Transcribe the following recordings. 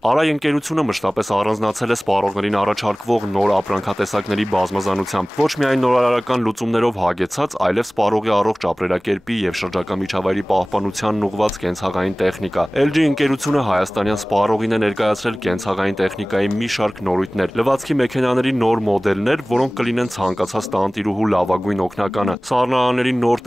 Արայ ընկերությունը մշտապես առանձնացել է սպառողներին առաջարկվող նոր ապրանքատեսակների բազմազանությամբ։ Ոչ միայն նորարարական լուծումներով հագեցած, այլև սպառողի առողջ ապրելակերպի եւ շրջակա միջավայրի պահպանությանն ուղղված կենցաղային տեխնիկա։ LG ընկերությունը հայաստանյան սպառողին է ներկայացրել կենցաղային տեխնիկայի մի շարք նորույթներ։ Լվացքի մեքենաների նոր մոդելներ, որոնք կլինեն ցանկացած տանտիրուհու լավագույն օգնականը։ Սառնարանների նոր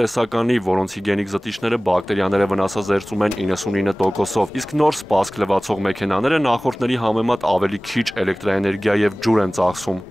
տեսականի, որոնց հիգիենիկ զտիչները բակտերիաները վնասազերծում են 99%-ով, իսկ նոր սպասք լվացող մեքենաները նախորդների համեմատ ավելի քիչ էլեկտրաէներգիա եւ ջուր են ծախսում։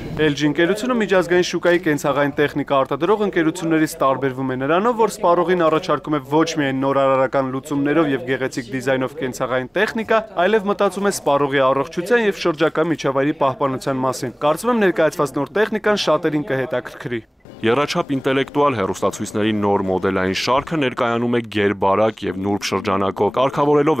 LG ընկերությունը միջազգային շուկայի կենցաղային տեխնիկա արտադրող ընկերություններից տարբերվում է նրանով, որ սպառողին առաջարկում է ոչ միայն նորարարական լուծումներով եւ գեղեցիկ դիզայնով կենցաղային տեխնիկա, այլև մտածում է սպառողի առողջության եւ շրջակա միջավայրի պահպանության մասին։ Կարծում եմ ներկայացված նոր տեխնիկան շատերին կհետաքրքրի։ Երաչափ ինտելեկտուալ հեռուստացույցների նոր մոդելային շարքը ներկայանում է գերբարակ եւ նուրբ շրջանակով, կարգավորելով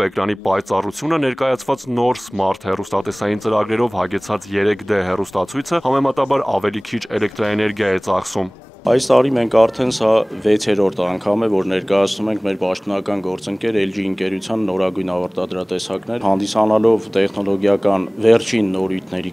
էկրանի պայծառությունը ներկայացված նոր սմարթ հեռուստատեսային ծրագրերով հագեցած 3D հեռուստացույցը համեմատաբար ավելի քիչ էլեկտրաէներգիա է ծախսում։ Այս տարի մենք արդեն սա 6-րդ անգամ է, որ ներկայացնում ենք մեր պաշտոնական գործընկեր LG ընկերության նորագույն ավարտադրատեսակներ, հանդիսանալով տեխնոլոգիական վերջին նորույթների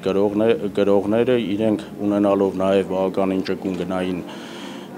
կրողները, իրենք ունենալով նաև բավականին ճկուն գնային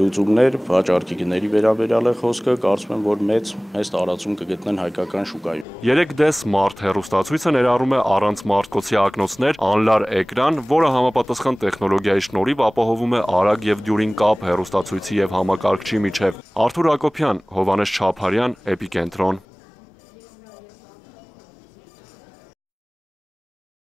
լուծումներ, վաճառքի գների վերաբերյալ է խոսքը, կարծում եմ, որ մեծ մեծ տարածում կգտնեն հայկական շուկայում։ 3D Smart հեռուստացույցը ներառում է առանց մարտկոցի ակնոցներ, անլար էկրան, որը համապատասխան տեխնոլոգիայի շնորհիվ ապահովում է արագ եւ դյուրին կապ հեռուստացույցի եւ համակարգչի միջև։ Արթուր Հակոբյան, Հովանես Չափարյան, Էպիկենտրոն